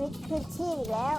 วิตคืนชีพอีกแล้ว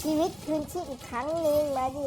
ชีวิตคืนชีพอีกครั้งหนึ่งมาดิ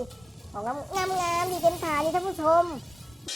ของงามงามงามๆดีเต็มฐานนี่ท่านผู้ชม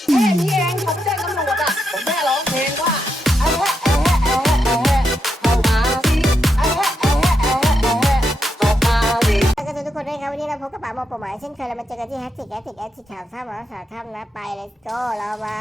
แค่นี้เองผมแจ้งตำรวจอะผมแค่ร้องเพลงว่าเอะแฮะเอะแฮะเอะแฮะเอะแฮะเข้ามาสิเอะแฮะเอะแฮะเอะแฮะเอะแฮะเข้ามาสิสวัสดีทุกคนด้วยครับวันนี้เราพบกับป๋าหมอประหมายเช่นเคยเรามาเจอกันที่แฮชแท็กแฮชแท็กแฮชแท็กข่าวข้ามมาสาข้ามนะไปเลยก็เรามา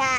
กะ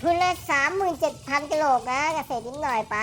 ทุนละสามหมื่นเจ็ดพันกิโลนะเกษตรนิดหน่อยไป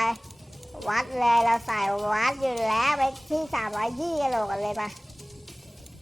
วัดเลยเราใส่วัดอยู่แล้วไปที่สามร้อยยี่กิโลกันเลยมา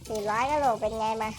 สี่ร้อยกิโลเป็นไงมา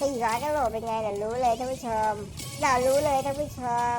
สี่ร้อยกิโลเป็นไงเดี๋ยวรู้เลยท่านผู้ชมเดี๋ยวรู้เลยท่านผู้ชม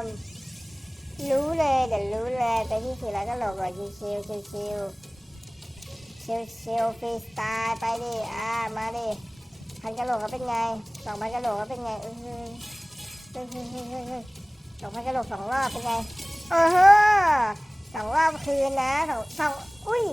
รู้เลยเดี๋ยวรู้เลยไปที่สี่ร้อยกิโลก่อนชิวๆชิวๆเชลเชลฟรีสไตล์ไปดิอ่ามาดิพันกะโหลกเขาเป็นไงสองพันกะโหลกเขาเป็นไงเออเฮ้ยเฮ้ยเฮ้ยเฮ้ยสองพันกะโหลกสองรอบเป็นไงเออเฮ้อ สองรอบคืนนะสองสองอุ้ย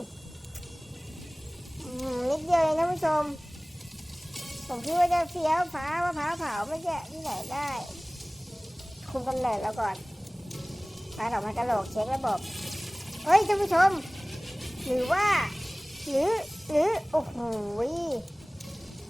นิดเดียวเองท่านผู้ชม ผมคิดว่าจะเฟี้ยวฟ้ามะพร้าวเผาไม่ใช่ที่ไหนได้ คุมกำเนิดแล้วก่อนมาสองพันกะโหลกเช็คระบบเฮ้ยท่านผู้ชม หรือว่า หรือ หรือ โอ้โห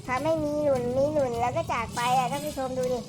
ถ้าไม่มีหนุนมีหนุนแล้วก็จากไปอะท่านผู้ชมดูดิ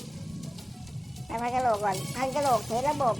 ไปพันกระโหลกก่อนพันกระโหลกเทสระบบ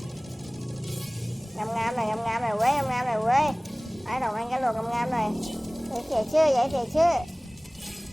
งามงามหน่อยงามงามหน่อยเว้ยงามงามหน่อยเว้ยไปสองพันกะโหลกงามงามหน่อยอย่าเสียชื่ออย่าให้เสียชื่อ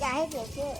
อย่าให้เสียชื่อ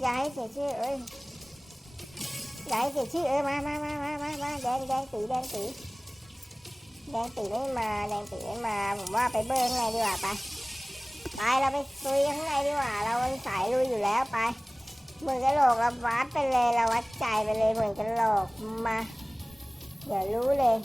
อย่าให้เสียชื่อเอ้ยอย่าให้เสียชื่อเอ้ยมามามามามามาแดงแดงตีแดงตีแดงตีไม่มาแดงตีไม่มาผมว่าไปเบิร์ข้างในดีกว่าไปไปเราไปซุยข้างในดีกว่า เรามันสายลุยอยู่แล้วไปเหมื่นกระโหลกเราวัดไปเลยเราวัดใจไปเลยเหมื่นกระโหลกมา เดี๋ยวรู้เลย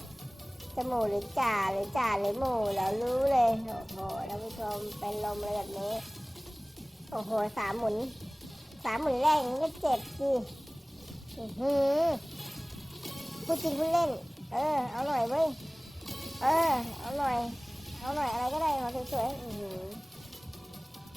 จะหมูหรือจ่าหรือจ่าหรือหมูแล้วรู้เลยโอ้โหท่านผู้ชมเป็นลมเลยแบบนี้โอ้โหสามหมุนสามหมุนแรกอย่างนี้ก็เจ็บสิอือหือพูดจริงพูดเล่น เออ เอาหน่อยเว้ยเออ เอาหน่อย เอาหน่อยอะไรก็ได้ขอสวยๆอือหือ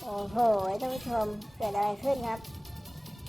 โอ้โหท่านผู้ชมเกิดอะไรขึ้นครับ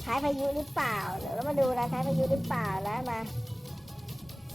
ท้ายพายุหรือเปล่าเดี๋ยวเรามาดูนะท้ายพายุหรือเปล่านะมา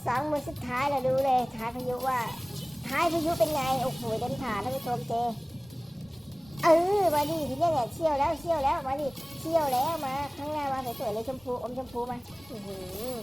สองมือสุดท้ายเราดูเลยท้ายพายุว่า ท้ายพายุเป็นไงโอ้โหเต็มฐานท่านผู้ชมเจ เออมาดิทีนี้เนี่ยเชี่ยวแล้วเชี่ยวแล้วมาดิเชี่ยวแล้วมาข้างหน้ามาสวยๆเลยชมพูอมชมพูมาอือหือ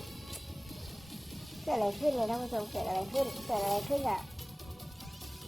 เกิดอะไรขึ้นเนี่ยท่านผู้ชมเกิดอะไรขึ้นเกิดอะไรขึ้นอะ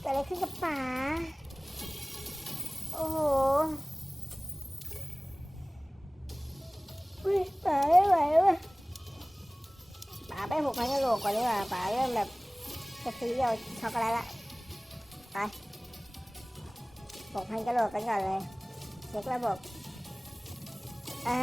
เกิดอะไรขึ้นกับป๋าโอ้โห มันกะโหลกก่อนดีกว่าป๋าเริ่มแบบจะซื้อเอาช็อกโกแลตละไปหกพันกะโหลกกันก่อนเลยเช็คระบบอ่า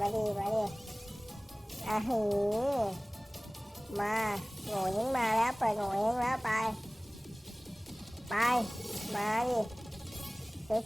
มาดีมาดีอ่าหือมาโง่ยิงมาแล้วเปิดโง่ยิงแล้วไป ไป มาดิ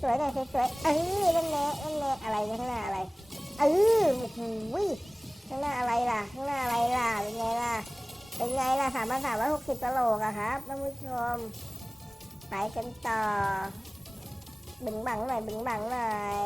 สวยๆหน่อยสวยๆเออนั่นแหละนั่นแหละอะไรนี่ยข้างหน้าอะไรเออโอ้โห ข้างหน้าอะไรล่ะ ข้างหน้าอะไรล่ะ เป็นไงล่ะ เป็นไงล่ะสามพันสามร้อยหกสิบกะโหลกอะครับท่านผู้ชม ไปกันต่อ บึงบังหน่อย บึงบังหน่อย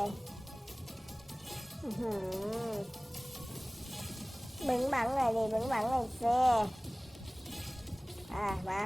บึงบังหน่อยดิบึงบังหน่อยเซอะมา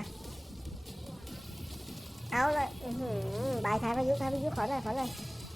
เอาเลยบายท้ายพายุท้ายพายุขอหน่อยขอหน่อย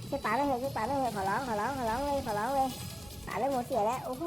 ช่วยป๋าหน่อยเถอะช่วยป๋าหน่อยเถอขอร้องขอร้องขอร้องเลยขอร้องเลย ป๋าเริ่มหัวเสียแล้วโอ้โห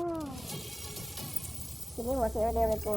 ทีนี้หัวเสียเดียวเลยกู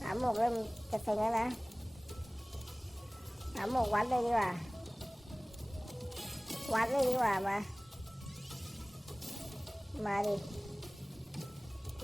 หาหมกเริ่มจะเซ็งแล้วนะหาหมกวัดเลยดีกว่า วัดเลยดีกว่ามา มาดิ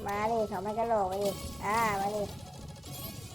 มาดิสองพันกะโหลกมาดิ อ่า มาดิ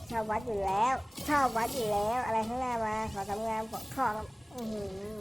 ชอบวัดอยู่แล้วชอบวัดอยู่แล้ว อะไรข้างหน้ามา ขอทำงานของของอื้อหือ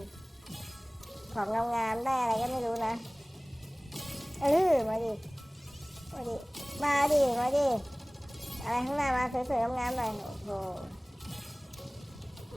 ของงามๆได้อะไรก็ไม่รู้นะ เออมาดิมาดิมาดิมาดิอะไรข้างหน้ามาสวยๆงามๆหน่อยโอ้โห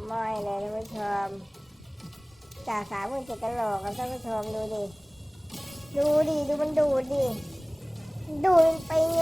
ไม่เลยท่านผู้ชมจากสามหมื่นเจ็ดกะโหลกครับท่านผู้ชมดูดิดูดิดูมันดูดดิดูดมันไปไง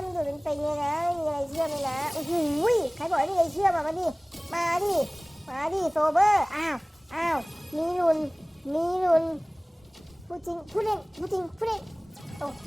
นดูดมันไปไงนะไม่มีอะไรเชื่อมเลยนะโอ้โหใครบอกไม่มีอะไรเชื่อมอะมาดิมาดิมาดิโซเบอร์อ้าวอ้าวมีรุนมีรุน พูดจริงพูดเล่นพูดจริงพูดเล่นโอ้โห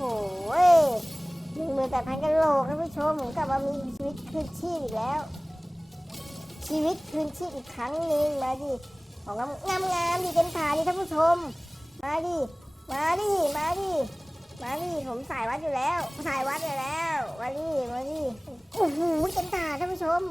หนึ่งหมื่นแปดพันกันโลกท่านผู้ชมผมกลับมามีชีวิตคืนชีพอีกแล้ว ชีวิตคืนชีพอีกครั้งหนึ่งมาดิของงามงามงามดิเป็นผ่าดิท่านผู้ชม มาดิมาดิมาดิมาดิผมสายวัดอยู่แล้วสายวัดอยู่แล้วมาดิมาดิโอ้โหเป็นผ่าท่านผู้ชม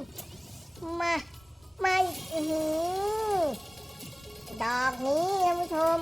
มามาอีกดอกนี้ท่านผู้ชม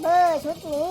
เบอร์ชุดนี้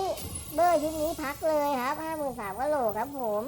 เบอร์ชุดนี้พักเลยครับห้าหมื่นสามก็โหลครับผม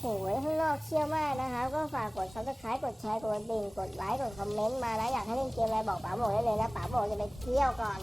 โหยข้างนอกเชี่ยวมากนะครับ ก็ฝากกดซับสไครต์กดแชร์กดดิ่งกดไลค์กดคอมเมนต์มานะอยากให้เล่นเกมอะไรบอกป๋าโมได้เลยนะป๋าโมจะไปเที่ยวก่อน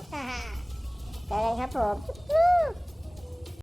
เจอกันครับผม